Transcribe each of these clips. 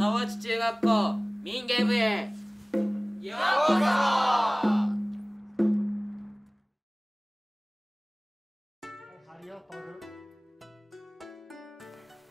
河内中学校民芸部へ。ようこそ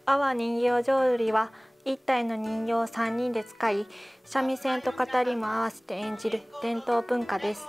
阿波人形浄瑠璃は一体の人形を3人で使い三味線と語りも合わせて演じる伝統文化です。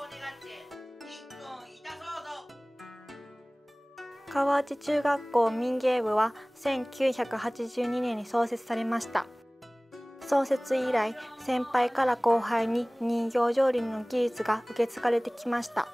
川内中学校民芸部は1982年に創設されました。創設以来先輩から後輩に人形浄瑠璃の技術が受け継がれてきました。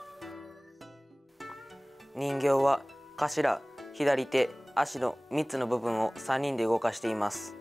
人形は頭左手足の3つの部分を3人で動かしています。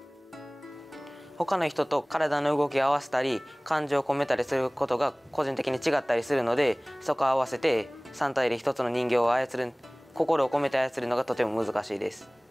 他の人と体の動きを合わせたり感情を込めたりすることが個人的に違ったりするのでそこを合わせて3体で1つの人形を操る心を込めて操るのがとても難しいです。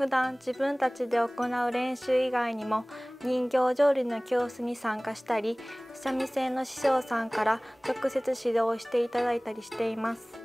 普段自分たちで行う練習以外にも人形浄瑠璃の教室に参加したり三味線の師匠さんから直接指導していただいたりしています。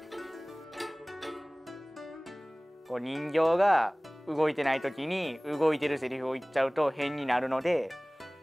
こう人形が動いてない時に動いてるセリフを言っちゃうと変になるので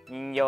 人形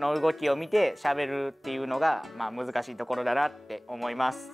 の動きを見て喋るっていうのがまあ難しいところだなって思います。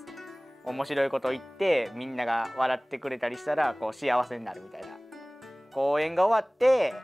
面白いこと言ってみんなが笑ってくれたりしたらこう幸せになるみたいな。公演が終わって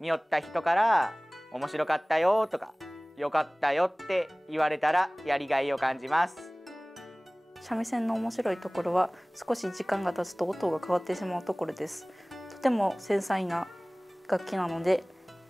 見よった人から「面白かったよ」とか「よかったよ」って言われたらやりがいを感じます。三味線の面白いところは少し時間が経つと音が変わってしまうところです。とても繊細な楽器なので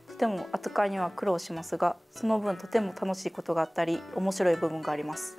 とても扱いには苦労しますがその分とても楽しいことがあったり面白い部分があります。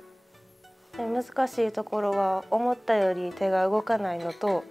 難しいところは思ったより手が動かないのと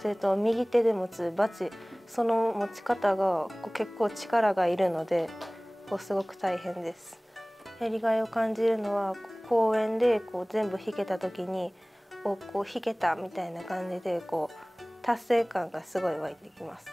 それと右手で持つバチその持ち方が結構力がいるのでこうすごく大変です。やりがいを感じるのは公園でこう全部弾けた時におこう弾けたみたいな感じでこう達成感がすごい湧いてきます。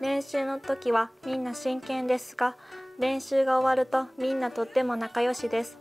練習の時はみんな真剣ですが練習が終わるとみんなとっても仲良しです。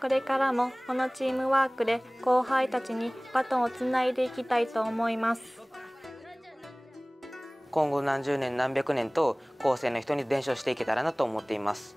これからもこのチームワークで後輩たちにバトンをつないでいきたいと思います。今後何十年何百年と後世の人に伝承していけたらなと思っています。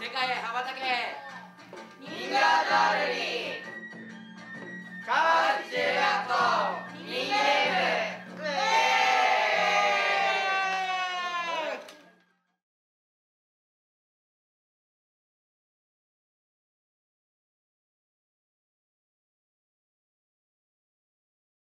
世界へ羽ばたけ。人形浄瑠璃